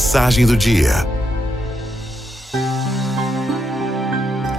Mensagem do dia.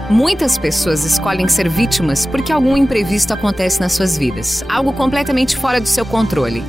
Muitas pessoas escolhem ser vítimas porque algum imprevisto acontece nas suas vidas, algo completamente fora do seu controle.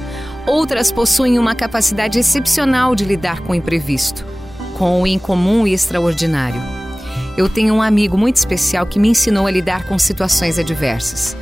Outras possuem uma capacidade excepcional de lidar com o imprevisto, com o incomum e extraordinário. Eu tenho um amigo muito especial que me ensinou a lidar com situações adversas.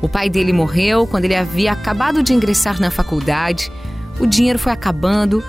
O pai dele morreu quando ele havia acabado de ingressar na faculdade, o dinheiro foi acabando,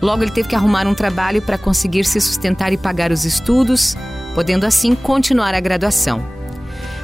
logo ele teve que arrumar um trabalho para conseguir se sustentar e pagar os estudos, podendo assim continuar a graduação.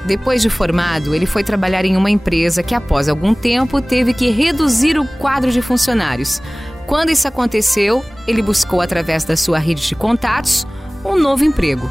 Depois de formado, ele foi trabalhar em uma empresa que, após algum tempo, teve que reduzir o quadro de funcionários. Quando isso aconteceu, ele buscou, através da sua rede de contatos, um novo emprego.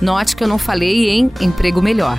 Note que eu não falei em emprego melhor.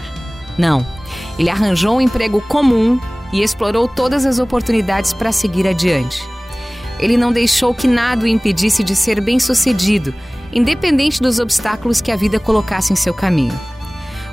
Não. Ele arranjou um emprego comum e explorou todas as oportunidades para seguir adiante. Ele não deixou que nada o impedisse de ser bem-sucedido, independente dos obstáculos que a vida colocasse em seu caminho.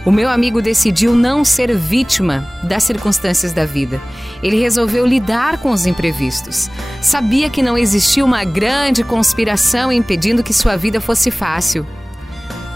O meu amigo decidiu não ser vítima das circunstâncias da vida. Ele resolveu lidar com os imprevistos. Sabia que não existia uma grande conspiração impedindo que sua vida fosse fácil.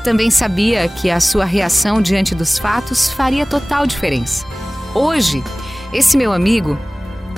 Também sabia que a sua reação diante dos fatos faria total diferença. Hoje, esse meu amigo,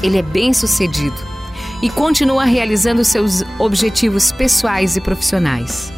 ele é bem-sucedido e continua realizando seus objetivos pessoais e profissionais.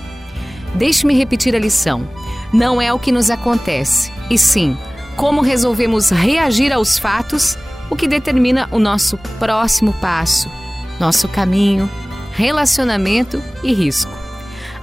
Deixe-me repetir a lição. Não é o que nos acontece, e sim como resolvemos reagir aos fatos o que determina o nosso próximo passo, nosso caminho, relacionamento e risco.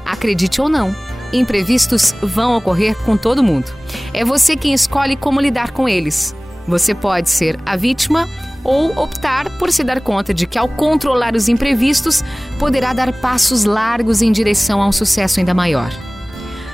Acredite ou não, imprevistos vão ocorrer com todo mundo. É você quem escolhe como lidar com eles. Você pode ser a vítima ou optar por se dar conta de que, ao controlar os imprevistos, poderá dar passos largos em direção a um sucesso ainda maior.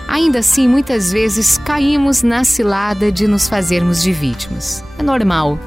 Ainda assim, muitas vezes caímos na cilada de nos fazermos de vítimas. É normal.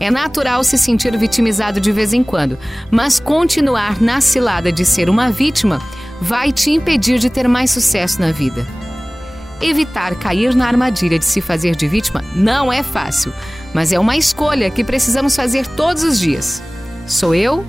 É natural se sentir vitimizado de vez em quando, mas continuar na cilada de ser uma vítima vai te impedir de ter mais sucesso na vida. Evitar cair na armadilha de se fazer de vítima não é fácil, mas é uma escolha que precisamos fazer todos os dias. Sou eu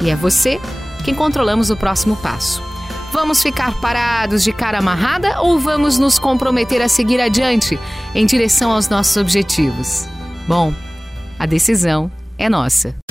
e é você quem controlamos o próximo passo. Vamos ficar parados de cara amarrada ou vamos nos comprometer a seguir adiante em direção aos nossos objetivos? Bom, a decisão é nossa.